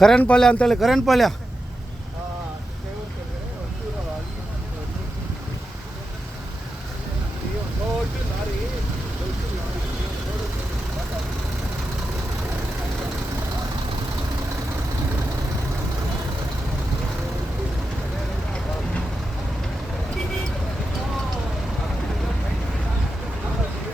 ಕರಣಪಾಳ್ಯ ಅಂತೇಳಿ ಕರಣಪಾಳ್ಯ. ಲಾರಿ.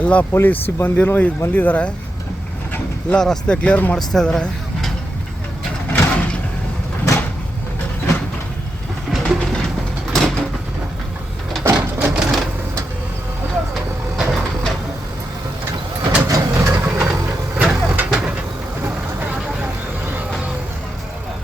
ಎಲ್ಲ ಪೊಲೀಸ್ ಸಿಬ್ಬಂದಿನೂ ಈಗ ಬಂದಿದ್ದಾರೆ. ಎಲ್ಲ ರಸ್ತೆ ಕ್ಲಿಯರ್ ಮಾಡಿಸ್ತಾ ಇದ್ದಾರೆ.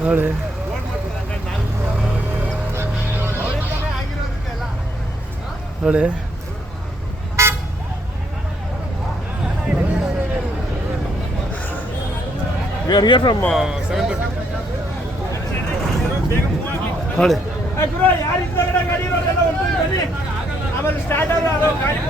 ಹೇಳಿ ನೋಡಿ. ಹೊರ್ಟೋಗಿ ಬನ್ನಿ. ಆಮೇಲೆ ಸ್ಟಾರ್ಟ್ ಆದ್ರೆ ಗಾಡಿ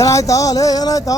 ಏನಾಯ್ತಾ? ಅಲೇ ಏನಾಯ್ತಾ?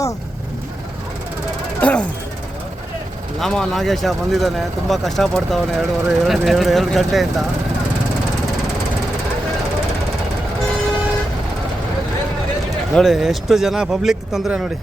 ನಮ್ಮ ನಾಗೇಶ ಬಂದಿದ್ದಾನೆ ತುಂಬ ಕಷ್ಟಪಡ್ತಾವನೆ ಎರಡೂವರೆ ಎರಡು ಎರಡು ಎರಡು ಗಂಟೆಯಿಂದ. ನೋಡಿ ಎಷ್ಟು ಜನ ಪಬ್ಲಿಕ್ ತೊಂದರೆ ನೋಡಿ.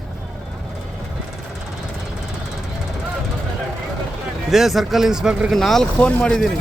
ಇದೇ ಸರ್ಕಲ್ ಇನ್ಸ್ಪೆಕ್ಟರ್ಗೆ ನಾಲ್ಕು ಫೋನ್ ಮಾಡಿದ್ದೀನಿ.